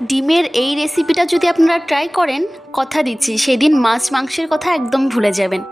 ডিমের এই রেসিপিটা যদি আপনারা ট্রাই করেন, কথা দিচ্ছি, সেদিন মাছ মাংসের কথা একদম ভুলে যাবেন।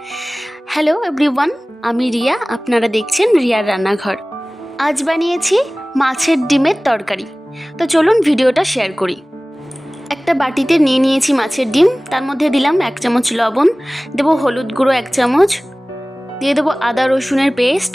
হ্যালো এভরিওয়ান আমি রিয়া, আপনারা দেখছেন রিয়ার রান্নাঘর। আজ বানিয়েছি মাছের ডিমের তরকারি। তো চলুন ভিডিওটা শেয়ার করি। একটা বাটিতে নিয়ে নিয়েছি মাছের ডিম, তার মধ্যে দিলাম এক চামচ লবণ, দেবো হলুদ গুঁড়ো এক চামচ, দিয়ে দেবো আদা রসুনের পেস্ট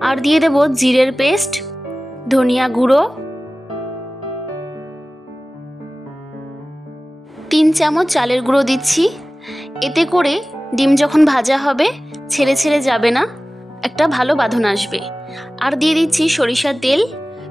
আর দিয়ে দেবো জিরের পেস্ট ধনিয়া গুঁড়ো তিন চামচ চালের গুঁড়ো দিচ্ছি। এতে করে ডিম যখন ভাজা হবে, ছেড়ে ছেড়ে যাবে না। একটা ভালো বাঁধন আসবে। আর দিয়ে দিচ্ছি সরিষার তেল।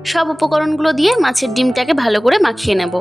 সব উপকরণগুলো দিয়ে মাছের ডিমটাকে ভালো করে মাখিয়ে নেব।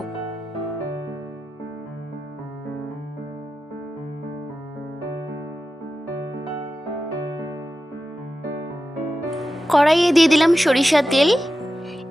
কড়াইয়ে দিয়ে দিলাম সরিষার তেল।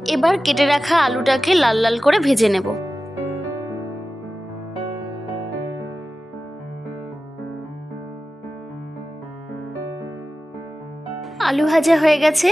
এবার কেটে রাখা আলুটাকে লাল লাল করে ভেজে নেব। আলু ভাজা হয়ে গেছে,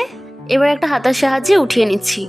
এবার একটা হাতার সাহায্যে উঠিয়ে নিচ্ছি।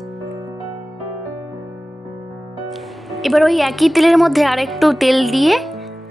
এবার ওই একই তেলের মধ্যে আরেকটু তেল দিয়ে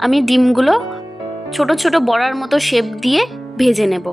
আমি ডিমগুলো ছোট ছোট বড়ার মতো শেপ দিয়ে ভেজে নেব।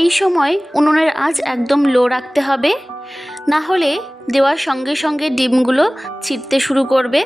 এই সময় উনুনের আঁচ একদম লো রাখতে হবে, না হলে দেওয়ার সঙ্গে সঙ্গে ডিমগুলো ছিটতে শুরু করবে।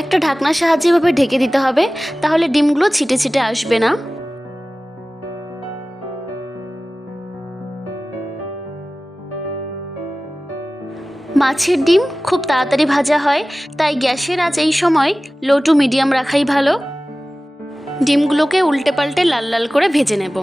একটা ঢাকনার সাহায্যে এভাবে ঢেকে দিতে হবে, তাহলে ডিমগুলো ছিটে ছিটে আসবে না। মাছের ডিম খুব তাড়াতাড়ি ভাজা হয়, তাই গ্যাসের আজ এই সময় লো টু মিডিয়াম রাখাই ভালো। ডিমগুলোকে উল্টে পাল্টে লাল লাল করে ভেজে নেব।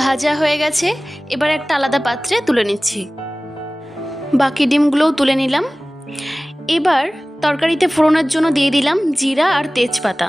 ভাজা হয়ে গেছে, এবার একটা আলাদা পাত্রে তুলে নিচ্ছি। বাকি ডিমগুলোও তুলে নিলাম। এবার তরকারিতে ফোড়নের জন্য দিয়ে দিলাম জিরা আর তেজপাতা।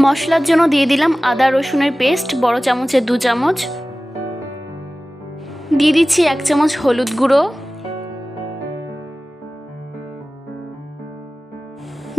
মশলার জন্য দিয়ে দিলাম আদা রসুনের পেস্ট, বড় চামচের দু চামচ। দিয়ে দিচ্ছি এক চামচ হলুদ গুঁড়ো।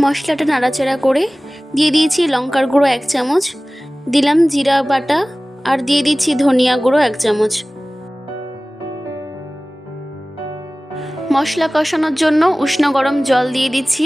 মশলাটা নাড়াচাড়া করে দিয়ে দিয়েছি লঙ্কার গুঁড়ো এক চামচ, দিলাম জিরা বাটা আর দিয়ে দিচ্ছি ধনিয়া গুঁড়ো এক চামচ। মশলা কষানোর জন্য উষ্ণ গরম জল দিয়ে দিচ্ছি।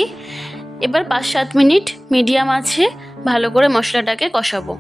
এবার পাঁচ সাত মিনিট মিডিয়াম আছে ভালো করে মশলাটাকে কষাবো।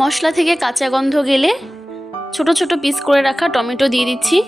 মশলা থেকে কাঁচা গন্ধ গেলে ছোট ছোট পিস করে রাখা টমেটো দিয়ে দিচ্ছি।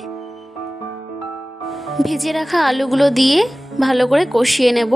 ভেজে রাখা আলুগুলো দিয়ে ভালো করে কষিয়ে নেব।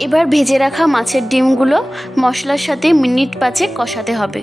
এবার ভেজে রাখা মাছের ডিমগুলো মশলার সাথে মিনিট পাঁচে কষাতে হবে।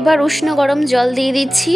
এবার উষ্ণ গরম জল দিয়ে দিচ্ছি।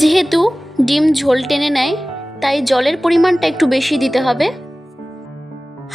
যেহেতু ডিম ঝোল টেনে নেয়, তাই জলের পরিমাণটা একটু বেশি দিতে হবে।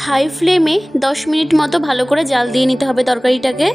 হাই ফ্লেমে দশ মিনিট মতো ভালো করে জাল দিয়ে নিতে হবে তরকারিটাকে।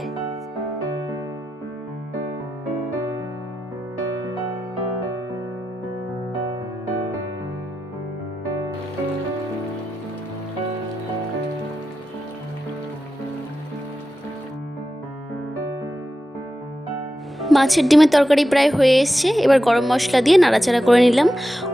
মাছের ডিমের তরকারি প্রায় হয়ে এসছে, এবার গরম মশলা দিয়ে নাড়াচাড়া করে নিলাম।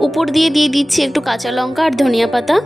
উপর দিয়ে দিয়ে দিচ্ছি একটু কাঁচা লঙ্কা আর ধনিয়া পাতা।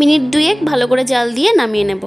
মিনিট দুয়েক ভালো করে জাল দিয়ে নামিয়ে নেব।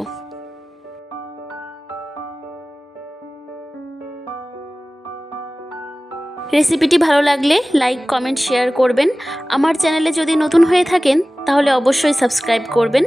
রেসিপিটি ভালো লাগলে লাইক, কমেন্ট, শেয়ার করবেন। আমার চ্যানেলে যদি নতুন হয়ে থাকেন, তাহলে অবশ্যই সাবস্ক্রাইব করবেন।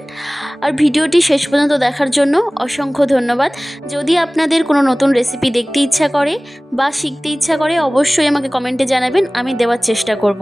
আর ভিডিওটি শেষ পর্যন্ত দেখার জন্য অসংখ্য ধন্যবাদ। যদি আপনাদের কোনো নতুন রেসিপি দেখতে ইচ্ছা করে বা শিখতে ইচ্ছা করে, অবশ্যই আমাকে কমেন্টে জানাবেন, আমি দেওয়ার চেষ্টা করব।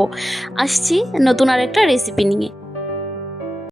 আসছি নতুন আরেকটা রেসিপি নিয়ে।